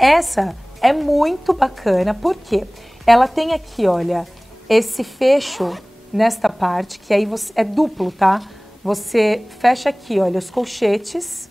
Essa é muito bacana, porque ela tem aqui, olha, esse fecho nesta parte, que aí você, é duplo, tá? Você fecha aqui, olha, os colchetes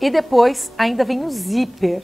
e depois ainda vem o zíper.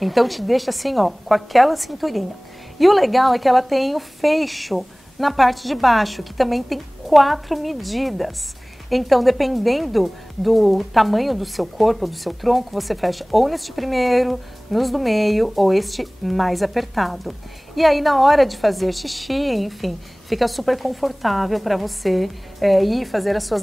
Então te deixa assim, ó, com aquela cinturinha. E o legal é que ela tem o fecho na parte de baixo, que também tem quatro medidas. Então, dependendo do tamanho do seu corpo, do seu tronco, você fecha ou neste primeiro, nos do meio ou este mais apertado. E aí, na hora de fazer xixi, enfim, fica super confortável para você é, ir fazer as suas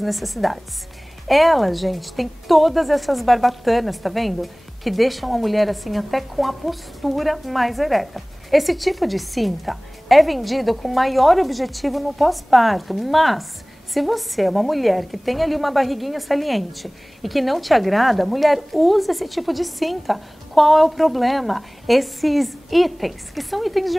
necessidades. Ela, gente, tem todas essas barbatanas, tá vendo? Que deixam a mulher assim até com a postura mais ereta. Esse tipo de cinta é vendido com maior objetivo no pós-parto, mas se você é uma mulher que tem ali uma barriguinha saliente e que não te agrada, mulher, use esse tipo de cinta. Qual é o problema? Esses itens, que são itens de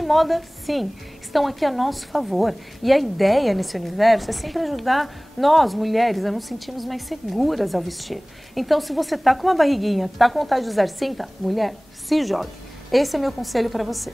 moda, sim, estão aqui a nosso favor. E a ideia nesse universo é sempre ajudar nós, mulheres, a nos sentirmos mais seguras ao vestir. Então, se você tá com uma barriguinha, tá com vontade de usar cinta, mulher, se jogue. Esse é meu conselho para você.